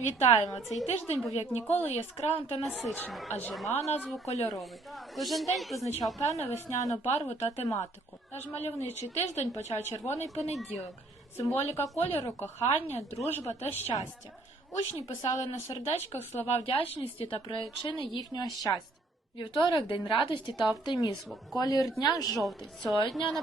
Вітаємо! Цей тиждень був як ніколи яскравим та насиченим, адже мав назву кольоровий. Кожен день позначав певну весняну барву та тематику. Наш мальовничий тиждень почав червоний понеділок. Символіка кольору кохання, дружба та щастя. Учні писали на сердечках слова вдячності та причини їхнього щастя. Вівторок день радості та оптимізму. Колір дня жовтий. Цього дня на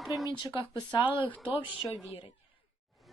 примінчиках писали, хто в що вірить.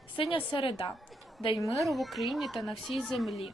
Синя середа День миру в Україні та на всій землі.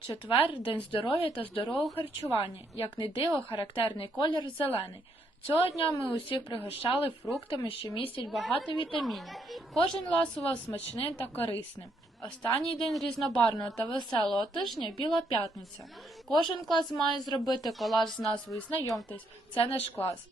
Четвер День здоров'я та здорового харчування. Як не диво, характерний колір зелений. Цього дня ми усіх пригощали фруктами, що містять багато вітамінів. Кожен ласував смачним та корисним. Останній день різнобарного та веселого тижня біла п'ятниця. Кожен клас має зробити колаж з назвою Знайомтесь, це наш клас.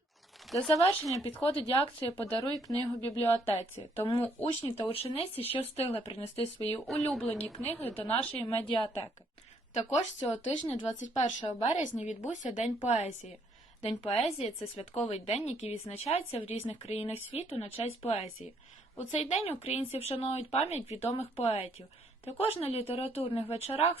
До завершення підходить акція Подаруй книгу бібліотеці, тому учні та учениці, що встигли принести свої улюблені книги до нашої медіатеки. Також цього тижня, 21 березня, відбувся День поезії. День поезії це святковий день, який відзначається в різних країнах світу на честь поезії. У цей день українці вшановують пам'ять відомих поетів. Також на літературних вечорах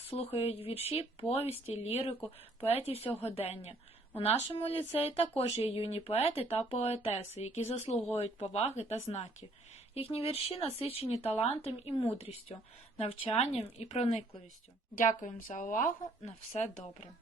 слухають вірші, повісті, лірику, поетів сьогодення. У нашому ліцеї також є юні поети та поетеси, які заслуговують поваги та знаки. Їхні вірші насичені талантом і мудрістю, навчанням і проникливістю. Дякуємо за увагу. На все добре.